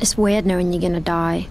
It's weird knowing you're gonna die.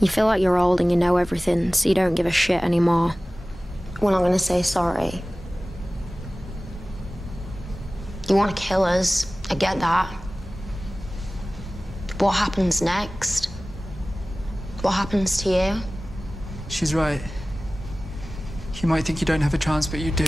You feel like you're old and you know everything, so you don't give a shit anymore. We're not gonna say sorry. You wanna kill us, I get that. What happens next? What happens to you? She's right. You might think you don't have a chance, but you do.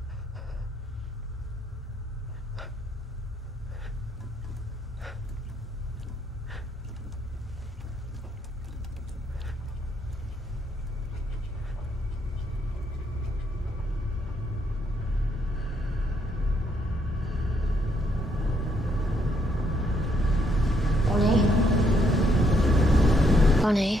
Bonnie?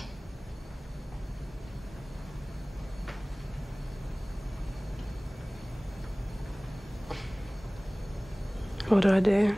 What do I do?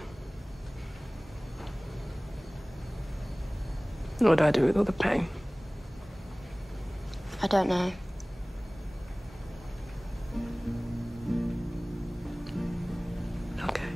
What do I do with all the pain? I don't know. Okay.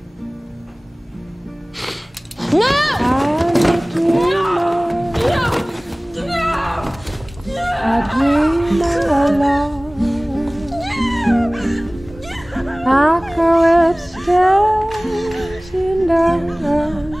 I dream alone. I go upstairs and down.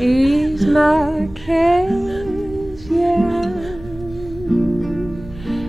Ease my case, yeah.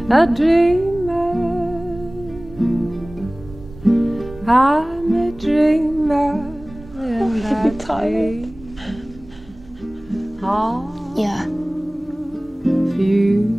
A dreamer. I'm a dreamer. And oh, I dream. All Yeah. of you.